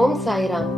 ஓம் சாய்ராம்.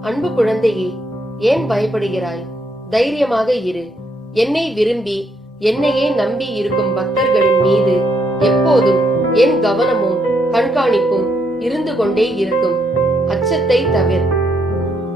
அன்பு குழந்தையே ஏன் பயப்படுகிறாய்? தைரியமாக இரு. என்னை விரும்பி என்னையே நம்பி இருக்கும் பக்தர்களின் மீது எப்போதும் என் கவனமும் கண்காணிப்பும் இருந்து கொண்டே இருக்கும். அச்சத்தை தவிர.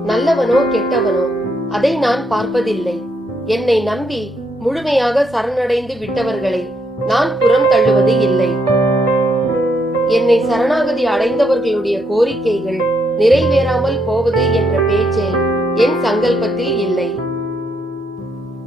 நல்லவனோ கெட்டவனோ அதை நான் பார்ப்பதில்லை. என்னை நம்பி முழுமையாக சரணடைந்து விட்டவர்களை நான் புறம் தள்ளுவது இல்லை. என்னை சரணாகதி அடைந்தவர்களுடைய கோரிக்கைகள் நிறைவேறாமல் போவது என்ற பேச்சே என் சங்கல்பத்தில் இல்லை.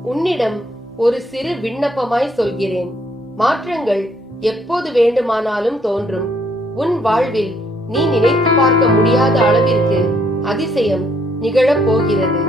உன்னிடம் ஒரு சிறு விண்ணப்பமாய் சொல்கிறேன். மாற்றங்கள் எப்போது வேண்டுமானாலும் தோன்றும். உன் வாழ்வில் நீ நினைத்து பார்க்க முடியாத அளவிற்கு அதிசயம் நிகழப் போகிறது.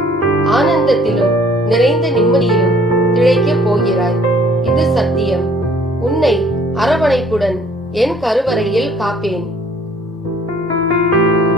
ஆனந்தத்திலும் நிறைந்த நிம்மதியிலும் திளைக்கப் போகிறாய். இது சத்தியம். உன்னை அரவணைப்புடன் என் கருவறையில் காப்பேன்.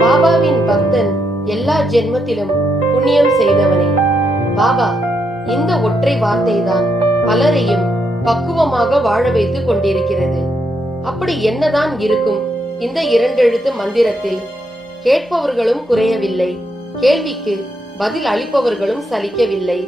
பாபாவின் பக்தன் எல்லா ஜென்மத்திலும் புண்ணியம் செய்தவனே. பாபா இந்த ஒற்றை வார்த்தைதான் பலரையும் பக்குவமாக வாழ வைத்துக் கொண்டிருக்கிறது. அப்படி என்னதான் இருக்கும் இந்த இரண்டெழுத்து மந்திரத்தில்? கேட்பவர்களும் குறையவில்லை கேள்விக்கு பதில் அளிப்பவர்களும் சலிக்கவில்லை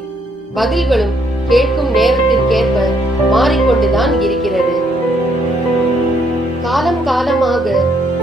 பதில்களும் கேட்கும் நேரத்திற்கேற்ப மாறிக்கொண்டுதான் இருக்கிறது. காலம் காலமாக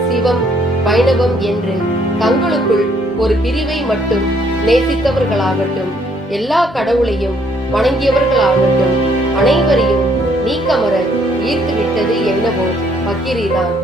சிவம் வைணவம் என்று தங்களுக்குள் ஒரு பிரிவை மட்டும் நேசித்தவர்களாகட்டும் எல்லா கடவுளையும் வணங்கியவர்களாகட்டும் அனைவரையும் நீக்கமர ஈர்த்து விட்டது என்னவோ பக்கிரிதான்.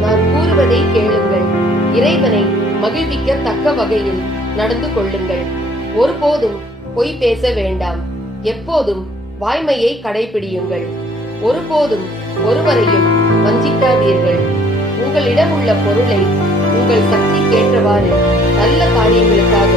நான் கூறுவதை கேளுங்கள். இறைவனை மகிழ்விக்க தக்க வகையில் நடந்து கொள்ளுங்கள். ஒருபோதும் பொய் பேச வேண்டாம். எப்போதும் வாய்மையை கடைபிடியுங்கள். ஒருபோதும் ஒருவரையும் வஞ்சிக்காதீர்கள். உங்களிடம் உள்ள பொருளை உங்கள் சக்திக்கேற்றவாறு நல்ல காரியங்களுக்காக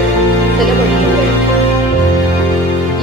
செலவழியுங்கள்.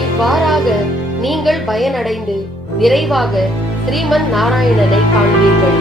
இவ்வாறாக நீங்கள் பயனடைந்து நிறைவாக ஸ்ரீமன் நாராயணனை காண்பீர்கள்.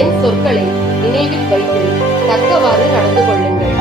என் சொற்களை நினைவில் வைத்து தக்கவாறு நடந்து கொள்ளுங்கள்.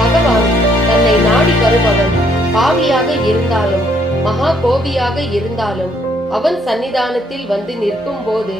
பகவான் தன்னை நாடி வருபவன் பாவியாக இருந்தாலும் மகா கோபியாக இருந்தாலும் அவன் சன்னிதானத்தில் வந்து நிற்கும் போது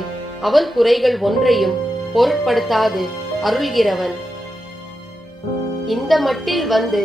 அவன் குறைகள் ஒன்றையும் பொருட்படுத்தாது அருள்கிறவன். இந்த மட்டில் வந்து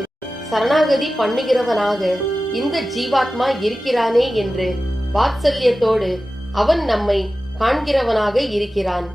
சரணாகதி பண்ணுகிறவனாக இந்த ஜீவாத்மா இருக்கிறானே என்று வாத்சல்யத்தோடு அவன் நம்மை காண்கிறவனாக இருக்கிறான்.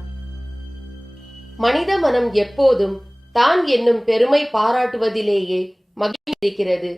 மனித மனம் எப்போதும் தான் என்னும் பெருமை பாராட்டுவதிலேயே மகிழ்ந்திருக்கிறது.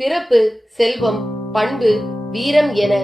பிறப்பு செல்வம் பண்பு வீரம் என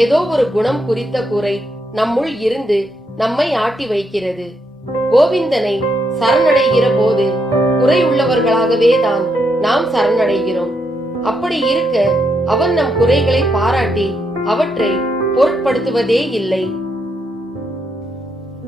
ஏதோ ஒரு குணம் குறித்த குறை நம்முள் இருந்து நம்மை ஆட்டி வைக்கிறது. கோவிந்தனை சரணடைகிற போது குறை உள்ளவர்களாகவே தான் நாம் சரணடைகிறோம். அப்படி இருக்க அவன் நம் குறைகளை பாராட்டி அவற்றை பொருட்படுத்துவதே இல்லை.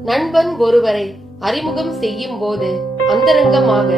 நண்பன் ஒருவரை அறிமுகம் செய்யும் போது அந்தரங்கமாக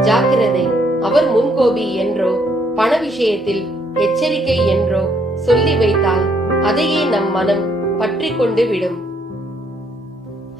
ஜாக்கிரதை அவர் முன்கோபி என்றோ பண விஷயத்தில் எச்சரிக்கை என்றோ சொல்லி வைத்தால் அதையே நம் மனம் பற்றி கொண்டு விடும்.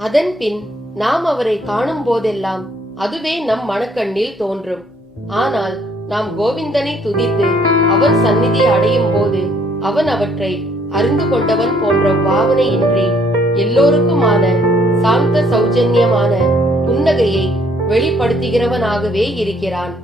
அதன் பின் நாம் அவரை காணும் போதெல்லாம் அதுவே நம் மனக்கண்ணில் தோன்றும். ஆனால் நாம் கோவிந்தனை துதித்து அவன் சந்நிதி அடையும் போது அவன் அவற்றை அறிந்து கொண்டவன் போன்ற பாவனையின்றி எல்லோருக்குமான சாந்த சௌஜன்யமான புன்னகையை வெளிப்படுத்துகிறவனாகவே இருக்கிறான்.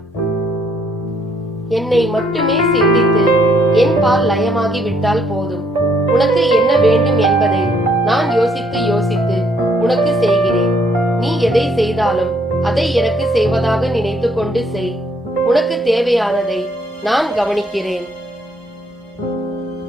என்னை மட்டுமே சிந்தித்து என் பால் லயமாகி விட்டால் போதும். உனக்கு என்ன வேண்டும் என்பதை நான் யோசித்து யோசித்து உனக்கு செய்கிறேன். நீ எதை செய்தாலும் அதை எனக்கு செய்வதாக நினைத்து கொண்டு செய். உனக்கு தேவையானதை நான் கவனிக்கிறேன்.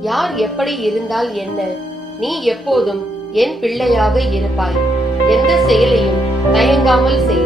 யார் எப்படி இருந்தால் என்ன? நீ எப்போதும் என் பிள்ளையாக இருப்பாய். எந்த செயலையும் தயங்காமல் செய்.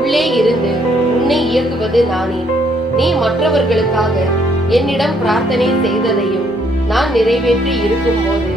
உள்ளே இருந்து உன்னை இயக்குவது நானே. நீ மற்றவர்களுக்காக என்னிடம் பிரார்த்தனை செய்ததையும் நான் நிறைவேற்றி இருக்கும் போது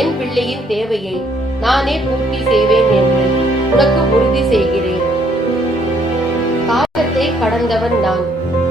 என் பிள்ளையின் தேவையை நானே பூர்த்தி செய்வேன் என்று உனக்கு உறுதி செய்கிறேன். காலத்தை கடந்தவன் நான்.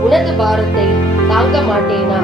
உனது பாரத்தை தாங்க மாட்டேனா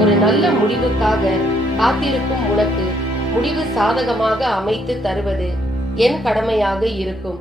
ஒரு நல்ல முடிவுக்காக காத்திருக்கும் உனக்கு முடிவு சாதகமாக அமைத்து தருவது என் கடமையாக இருக்கும்.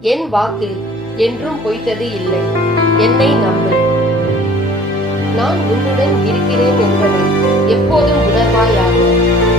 என் வாக்கு என்றும் பொய்த்தது இல்லை. என்னை நம்பு. நான் உன்னுடன் இருக்கிறேன் என்பதை எப்போதும் உணர்வாயாக.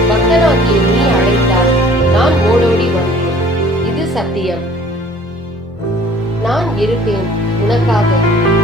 பக்தனாகிய நீ நான் ஓடோடி வந்தேன். இது சத்தியம். நான் இருப்பேன் உனக்காக.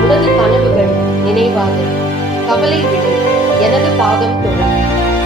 உனது கனவுகள் நினைவாக. கவலை விடு. எனது பாதம் தொடு.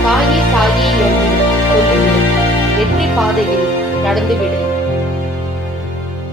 சாயி சாயி என்று சொல்லிவிடு வெற்றி பாதையில் நடந்துவிடு.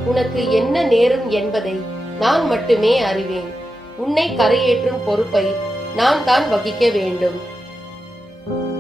உனக்கு என்ன நேரும் என்பதை நான் மட்டுமே அறிவேன். உன்னை கரையேற்றும் பொறுப்பை நான் தான் வகிக்க வேண்டும்.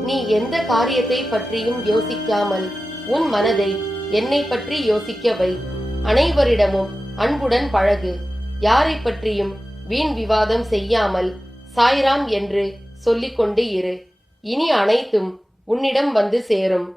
நீ எந்த காரியத்தை பற்றியும் யோசிக்காமல் உன் மனதை என்னை பற்றி யோசிக்க வை. அனைவரிடமும் அன்புடன் பழகு. யாரை பற்றியும் வீண் விவாதம் செய்யாமல் சாய்ராம் என்று சொல்லிக் கொண்டு இரு. இனி அனைத்தும் உன்னிடம் வந்து சேரும்.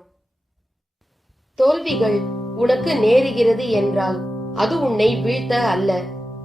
தோல்விகள் உனக்கு நேருகிறது என்றால் அது உன்னை வீழ்த்த அல்ல.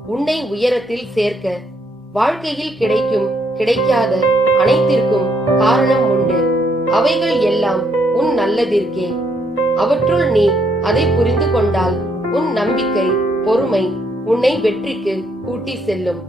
உன்னை உயரத்தில் சேர்க்க. வாழ்க்கையில் கிடைக்கும் கிடைக்காத அனைத்திற்கும் காரணம் உண்டு. அவைகள் எல்லாம் உன் நல்லதிற்கே. அவற்றுள் நீ அதை புரிந்து கொண்டால் உன் நம்பிக்கை பொறுமை உன்னை வெற்றிக்கு கூட்டி செல்லும்.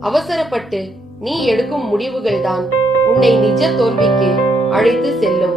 அவசரப்பட்டு நீ எடுக்கும் முடிவுகள்தான் உன்னை நிஜ தோல்விக்கு அழைத்து செல்லும்.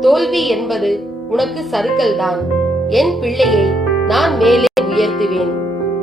தோல்வி என்பது உனக்கு சறுக்கல் தான் என் பிள்ளையை நான் மேலே உயர்த்துவேன்.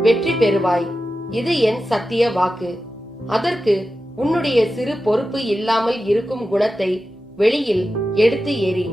வெற்றி பெறுவாய். இது என் சத்திய வாக்கு. அதற்கு உன்னுடைய சிறு பொறுப்பு இல்லாமல் இருக்கும் குணத்தை வெளியில் எடுத்து எறி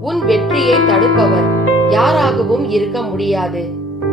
உன் வெற்றியை தடுப்பவர் யாராகவும் இருக்க முடியாது.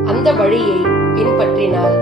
அந்த வழியை பின்பற்றினால்.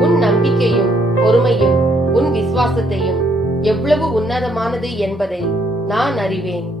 உன் நம்பிக்கையும் பொறுமையும் உன் விசுவாசத்தையும் எவ்வளவு உன்னதமானது என்பதை நான் அறிவேன்.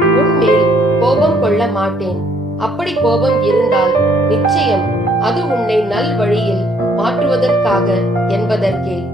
உன்மேல் கோபம் கொள்ள மாட்டேன். அப்படி கோபம் இருந்தால் நிச்சயம் அது உன்னை நல் வழியில் மாற்றுவதற்காக என்பதற்கே.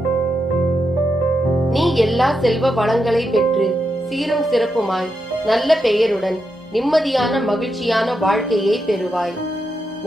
நீ எல்லா செல்வ வளங்களை பெற்று சீரும் சிறப்புமாய் நல்ல பெயருடன் நிம்மதியான மகிழ்ச்சியான வாழ்க்கையை பெறுவாய்.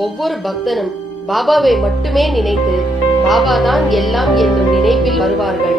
ஒவ்வொரு பக்தனும் பாபாவை மட்டுமே நினைத்து பாபா தான் எல்லாம் என்னும் நினைப்பில் வருவார்கள்.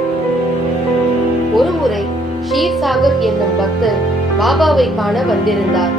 ஒருமுறை ஷீர் சாகர் என்னும் பக்தர் பாபாவை காண வந்திருந்தார்.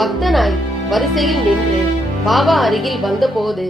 பக்தனாய் வரிசையில் நின்று பாபா அருகில் வந்தபோது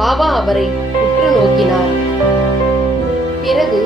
பாபா அவரை உற்று நோக்கினார். பிறகு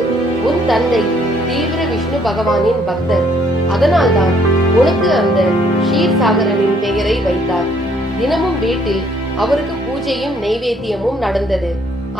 உன் தந்தை தீவிர விஷ்ணு பகவானின் பக்தர். அதனால்தான் உனக்கு அந்த ஷீர்சாகரனின் பெயரை வைத்தார். தினமும் வீட்டில் அவருக்கு பூஜையும் நெய்வேத்தியமும் நடந்தது.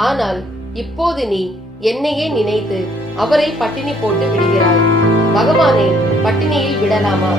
ஆனால் இப்போது நீ என்னையே நினைத்து அவரை பட்டினி போட்டு விடுகிறாய். பகவானை பட்டினியில் விடலாமா?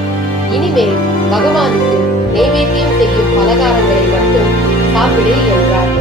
இனிமேல் பகவானுக்கு நைவேத்தியம் செய்யும் பலகாரங்களை மட்டும் சாப்பிடு என்றார்.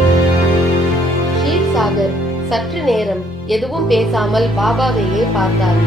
ஷீர்சாகர் சற்று நேரம் எதுவும் பேசாமல் பாபாவையே பார்த்தார்.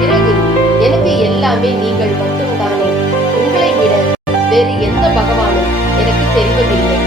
பிறகு எனக்கு எல்லாமே நீங்கள் மட்டும்தானே. உங்களை விட வேறு எந்த பகவானும் எனக்கு தெரிவதில்லை.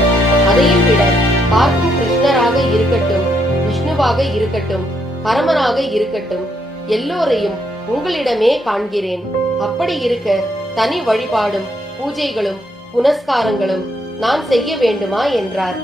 அதையும் விட பார்க்கும் கிருஷ்ணராக இருக்கட்டும் விஷ்ணுவாக இருக்கட்டும் பரமனாக இருக்கட்டும் எல்லோரையும் உங்களிடமே காண்கிறேன். அப்படி இருக்க தனி வழிபாடும் பூஜைகளும் புனஸ்காரங்களும் நான் செய்ய வேண்டுமா? என்றார்.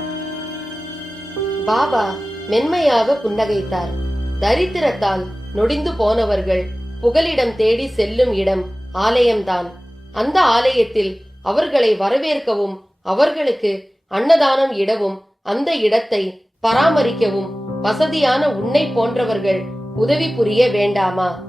பாபா மென்மையாக புன்னகைத்தார். தரித்திரத்தால் நொடிந்து போனவர்கள் புகலிடம் தேடி செல்லும் இடம் ஆலயம்தான். அந்த ஆலயத்தில் அவர்களை வரவேற்கவும் அவர்களுக்கு அன்னதானம் இடவும் அந்த இடத்தை பராமரிக்கவும் வசதியான உன்னை போன்றவர்கள் உதவி புரிய வேண்டாமா?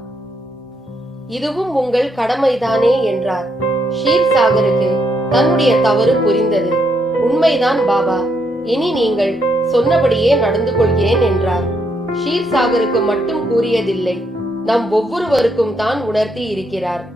இதுவும் உங்கள் கடமைதானே என்றார். ஷீர்சாகருக்கு தன்னுடைய தவறு புரிந்தது. உண்மைதான் பாபா. இனி நீங்கள் சொன்னபடியே நடந்து கொள்கிறேன் என்றார். ஷீர்சாகருக்கு மட்டும் கூறியதில்லை. நம் ஒவ்வொருவருக்கும் தான் உணர்த்தி இருக்கிறார்.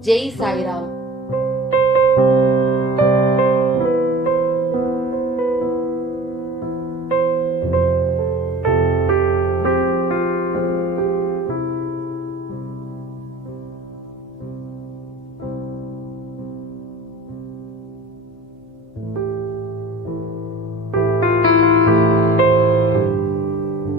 ஜெய் சாய்ராம்.